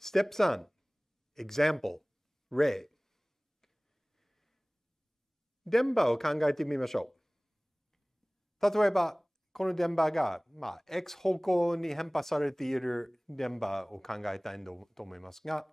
Step 3 Example 例電波を考えてみましょう。例えば、この電波が、まあ、X 方向に変化されている電波を考えたいと思いますが、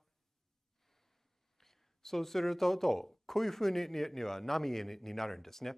そうすると、こういうふうにには波になるんですね。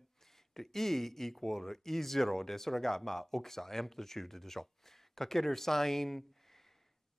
で E イコール E0 で、それがまあ大きさ、アンプリチュードでしょう。かけるサイン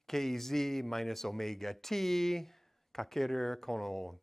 kz マイナスオメガ t かけるこの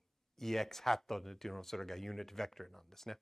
ex ハットっていうのそれがユニットベクターなんですね。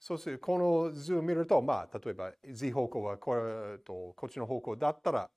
そうすると、この図を見ると、まあ、例えば z 方向はこれとこっちの方向だったら、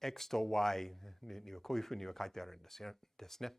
x と y にはこういうふうには書いてあるんですよですね。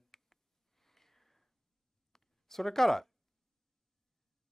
それから、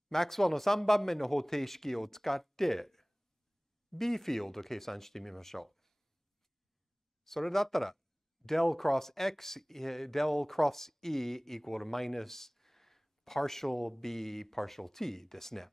マックスウェルの3番目の方程式を使って B フィールドを計算してみましょう。それだったら del cross x del cross e equal to minus partial b partial t ですね。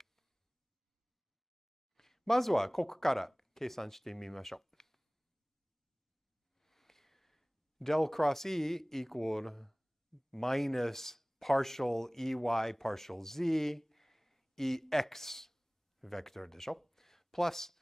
まずはここから計算してみましょう。del cross e equal minus partial ey partial z ex ベクターでしょ plus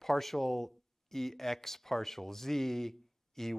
partial ex partial z ey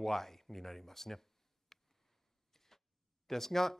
になりますね。ですが、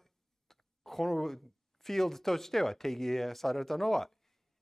このフィールドとしては定義されたのは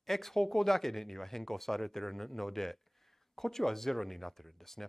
x 方向だけには変更されているので、こっちは0になってるんですね。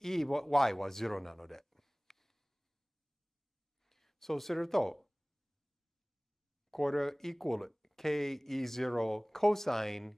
e、y は0なので。そうすると、これイコール ke0 cosine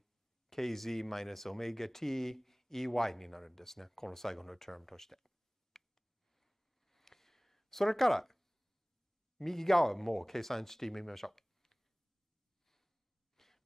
kz マイナスオメガ t ey になるんですね。この最後のテームとして。それから、右側も計算してみましょう。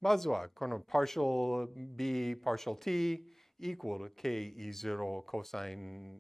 まずは、この partial b partial t equal ke0 cosine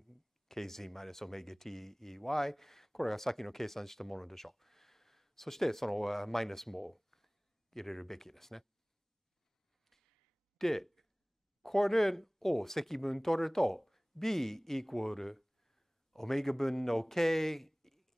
kz マイナスオメガ t ey これがさっきの計算したものでしょう。そしてそのマイナスも入れるべきですね。で、これを積分取ると b イコールオメガ分の k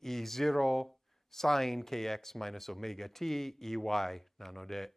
e0 sin kx マイナスオメガ t ey なので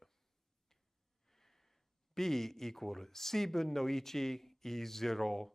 b イコール c 分の1 e0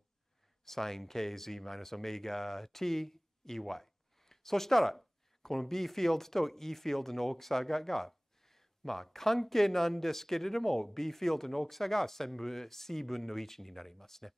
sin kz マイナスオメガ t ey そしたらこの B フィールドと E フィールドの大きさががまあ関係なんですけれども B フィールドの大きさが全部 C 分の1になりますね。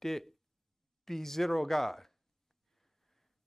で B0 が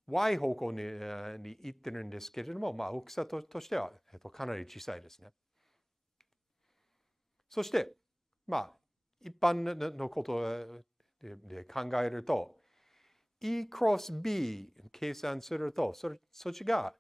Y 方向にに行ってるんですけれども、まあ、大きさととしては、えっと、かなり小さいですね。そして、まあ、一般のことで考えると、E クロス B 計算すると、それそっちが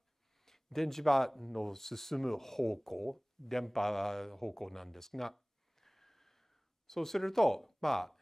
電磁場の進む方向、電波方向なんですが、そうすると、まあ、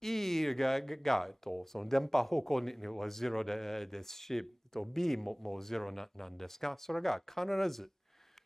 E ががとその電波方向には0でですし、と B ももう0ななんですが、それが必ず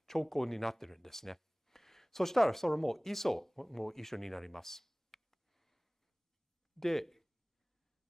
兆候になってるんですね。そしたらそれも ISO も一緒になります。で、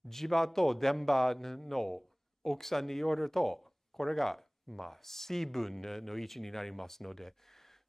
磁場と電波の大きさによると、これがまあ C 分の位置になりますので、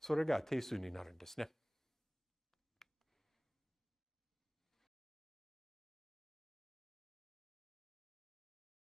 それが定数になるんですね。